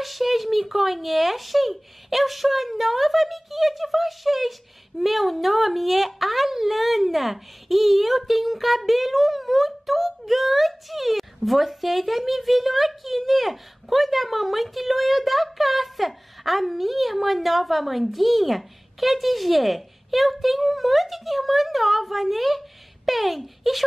vocês me conhecem? Eu sou a nova amiguinha de vocês. Meu nome é Alana e eu tenho um cabelo muito grande. Vocês já me viram aqui, né? Quando a mamãe tirou eu da caça. A minha irmã nova Amandinha, quer dizer, eu tenho um monte de irmã nova, né? Bem, isso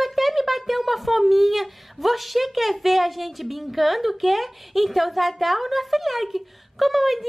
até me bateu uma fominha. Você quer ver a gente brincando, quer? Então já dá o nosso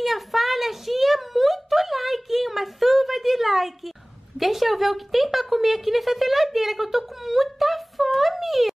like. Como a Mandinha fala, assim é muito like, hein? Uma chuva de like. Deixa eu ver o que tem pra comer aqui nessa geladeira, que eu tô com muita fome.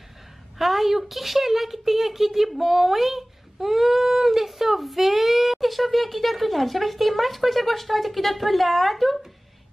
Ai, o que será que tem aqui de bom, hein? Hum, deixa eu ver. Deixa eu ver aqui do outro lado. Deixa eu ver se tem mais coisa gostosa aqui do outro lado.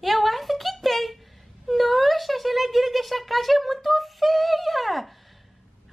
Eu acho que tem. Nossa, a geladeira dessa casa é muito feia.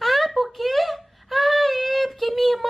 Ah, por quê? Ah, é, porque minha irmã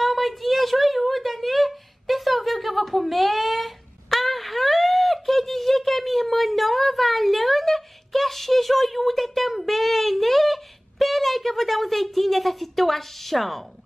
é joiuda, né? Deixa eu ver o que eu vou comer. Aham, quer dizer que a minha irmã nova, a Alana, quer ser joiuda também, né? Pera aí que eu vou dar um jeitinho nessa situação.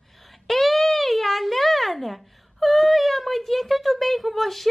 Ei, Alana! Oi, Amandinha, você?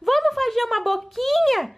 Vamos fazer uma boquinha?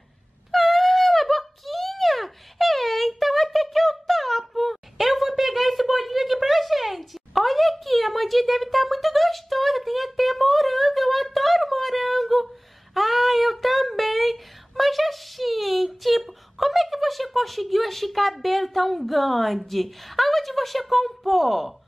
Ah, uma boquinha! É, então até que eu topo. Eu vou pegar esse bolinho aqui pra gente. Olha aqui, a mandinha deve estar tá muito gostosa. Tem até morango, eu adoro morango. Ah, eu também. Mas assim, tipo, como é que você conseguiu esse cabelo tão grande? Aonde você comprou?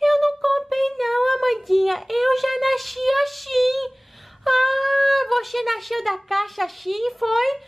Eu não comprei não, Amandinha. Eu já nasci assim. Ah, nasceu da caixa assim, foi?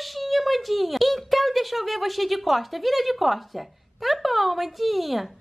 Sim, Amandinha. Então deixa eu ver você de costa. Vira de costa. Tá bom, Amandinha.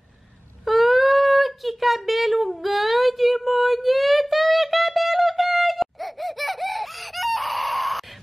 Ah, que cabelo grande, bonito. É cabelo grande.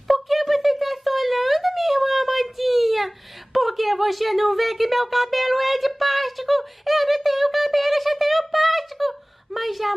Por que você tá solando, minha irmã Amandinha? Porque você não vê que meu cabelo é de plástico. Eu não tenho cabelo, eu já tenho plástico. Mas a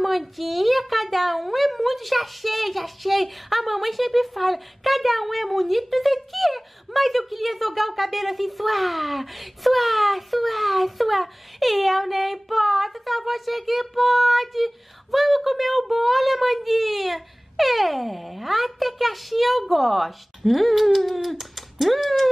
Cada um é muito, já sei, já sei. A mamãe sempre fala, cada um é bonito do jeito que é. Mas eu queria jogar o cabelo assim, suar, suar, suar, suar. Eu nem posso, só você que pode. Vamos comer o bolo, Amandinha? É, até que assim eu gosto. Hum, hum.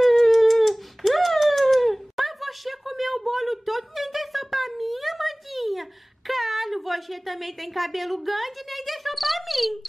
Mas você comeu o bolo todo, nem deixou pra mim, Amandinha. Claro, você tem cabelo grande, nem deixou pra mim.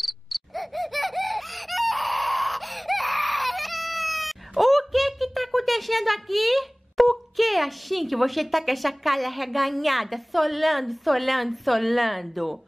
O que que tá acontecendo aqui? Por que assim que você tá com essa cara reganhada, solando, solando, solando?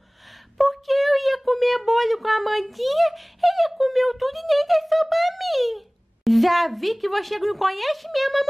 Porque eu ia comer bolo com a Amandinha, ele comeu tudo e nem deixou pra mim. Já vi que você não conhece mesmo a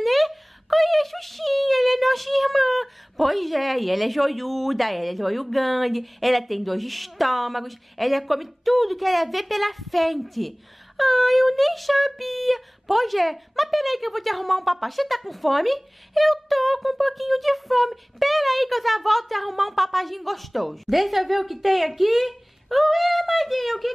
né? Conheço sim, ela é nossa irmã. Pois é, e ela é joiuda, ela é joio grande, ela tem dois estômagos, ela come tudo que ela vê pela frente. Ah, eu nem sabia. Pois é, mas peraí que eu vou te arrumar um papai. Você tá com fome? Eu tô com um pouquinho de fome. Peraí que eu já volto te arrumar um papazinho gostoso. Deixa eu ver o que tem aqui. Ué, Amadinho, o que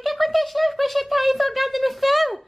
que aconteceu você tá aí jogado no céu?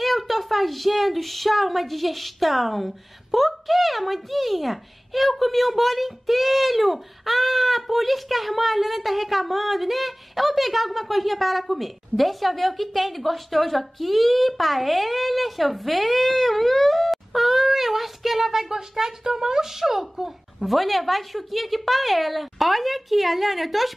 Eu tô fazendo só uma digestão. Por quê, Amandinha? Eu comi um bolo inteiro. Ah, por isso que a irmã Alana tá reclamando, né? Eu vou pegar alguma coisinha para ela comer. Deixa eu ver o que tem de gostoso aqui pra ela. Deixa eu ver. Hum. Ah, eu acho que ela vai gostar de tomar um suco. Vou levar esse suquinho aqui pra ela. Olha aqui, Alana, eu trouxe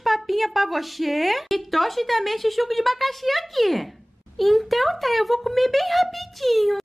papinha pra você. E trouxe também esse suco de abacaxi aqui. Então tá, eu vou comer bem rapidinho.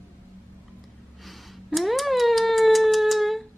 Hum.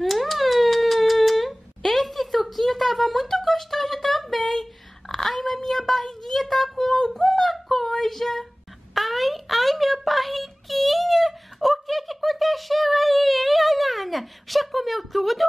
Hum. Esse suquinho tava muito gostoso também. Ai, mas minha barriguinha tá com alguma coisa. Ai, ai, minha barriguinha. O que que aconteceu aí, hein, Alana? Você comeu tudo?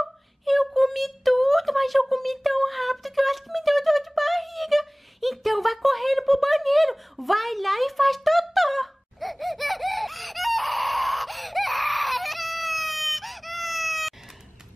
Eu comi tudo, mas eu comi tão rápido que eu acho que me deu dor de barriga. Então vai correndo pro banheiro, vai lá e faz totó.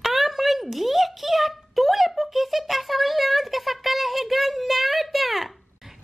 Amandinha, criatura, por que você tá olhando com essa cara reganada?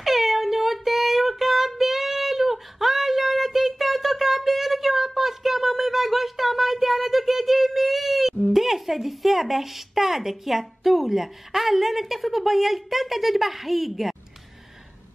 Eu não tenho cabelo. A Lana tem tanto cabelo que eu aposto que a mamãe vai gostar mais dela do que de mim. Deixa de abestada nada, que a tula. A Lana até foi pro banheiro de tanta dor de barriga.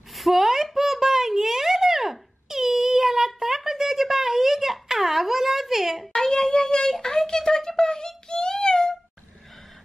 Foi pro banheiro? Ih, ela tá com dor de barriga. Ah, vou lá ver. Ai, ai, ai, ai, ai, que dor de barriguinha.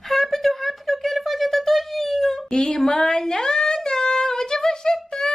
Rápido, rápido, eu quero fazer tatuzinho. Irmã Lana, onde você tá?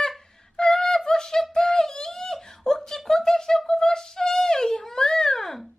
Ah, você tá aí. O que aconteceu com você, irmã?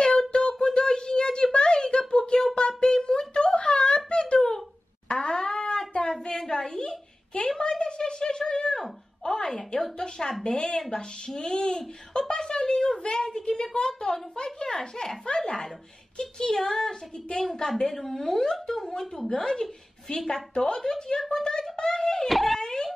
Eu tô com dorzinha de barriga porque eu papei muito rápido. Ah, tá vendo aí? Quem manda ser sejurão? Olha, eu tô sabendo assim. O passarinho verde que me contou, não foi criança? É, falaram que criança que tem um cabelo muito, muito grande fica todo dia com dor de barriga, hein?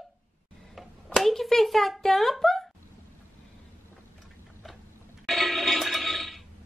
Tem que fechar a tampa.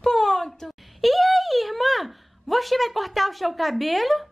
Ponto. E aí, irmã? Você vai cortar o seu cabelo?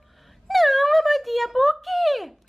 Não, Amandinha, por quê?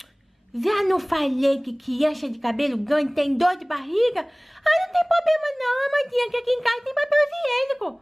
Já não falei que criança de cabelo grande tem dor de barriga? Ah, não tem problema não, Amandinha, que aqui em casa tem papel higiênico.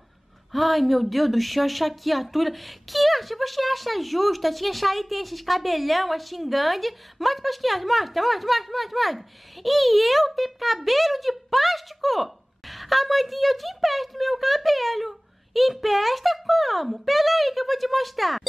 Ai, meu Deus do céu, essa criatura. Criança, você acha justo assim, achar aí tem esses cabelão assim grande? Mostra pras crianças, mostra, mostra, mostra, mostra, mostra. E eu ter cabelo de plástico? Amandinha, eu te empresto meu cabelo. Empresta como? Peraí que eu vou te mostrar.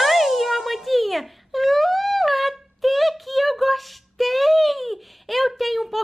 Aí, Amandinha. Hum,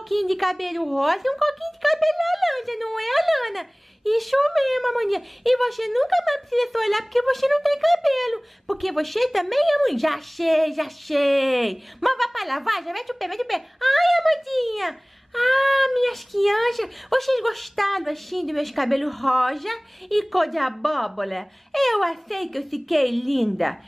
pouquinho de cabelo rosa e um pouquinho de cabelo laranja, não é, Alana? Isso mesmo, Amandinha. E você nunca mais precisa se olhar porque você não tem cabelo. Porque você também é muito. Já achei, já achei. Mas vai pra lá, vai, já mete o pé, mete o pé. Ai, Amandinha. Ah, minhas crianças, vocês gostaram assim dos meus cabelos rosa e cor de abóbora? Eu achei que eu fiquei linda.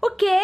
O quê?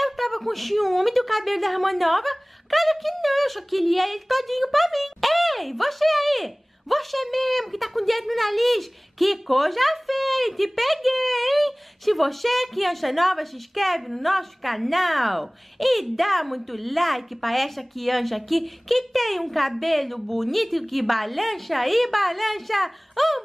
Eu tava com ciúme do cabelo da irmã nova? Claro que não, eu só queria ele todinho pra mim. Ei, você aí! Você mesmo que tá com o dedo no nariz. Que coisa feia, te peguei, hein? Se você é criança nova, se inscreve no nosso canal. E dá muito like pra essa criança aqui que tem um cabelo bonito que balança e balança. Um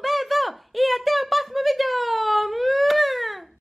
beijo e até o próximo vídeo.